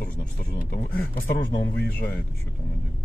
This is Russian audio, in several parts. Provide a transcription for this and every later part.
осторожно, осторожно. Там, осторожно, он выезжает еще там нормально.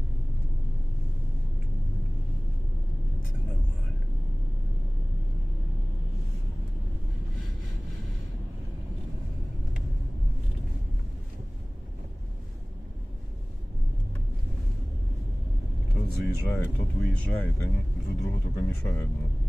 Тот заезжает, тот выезжает, они друг другу только мешают. ну.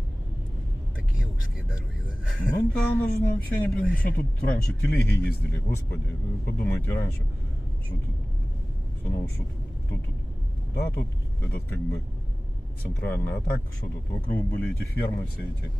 Узкі дороги, да? Ну да, оно же вообще не блин, что тут раньше телеги ездили, господи, вы подумайте раньше, что тут, что, ну, что тут, тут, тут, да, тут этот как бы центральный, а так что тут, вокруг были эти фермы все эти,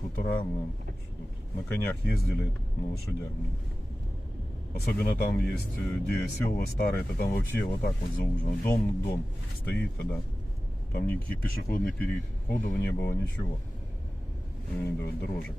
хутора, ну, тут, на конях ездили, на лошадях, ну. Особенно там есть, э, где села старые, это там вообще вот так вот заужено, дом дом стоит тогда, там никаких пешеходных переходов не было, ничего. Дорожек.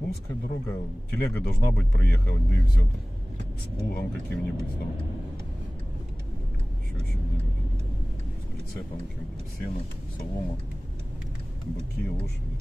Узкая дорога, телега должна быть проехать, да и все там. С плугом каким-нибудь там. Еще чем-нибудь. С прицепом каким-то. Сено, солома, быки, лошади.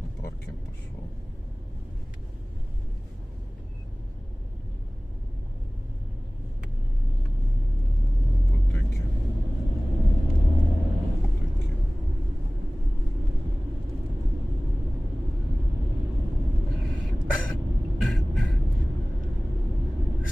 На паркинг пошел.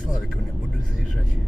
Славик вони будуть заїжджати.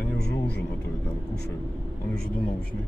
Они уже ужин готовят, там кушают. Они уже дома ушли.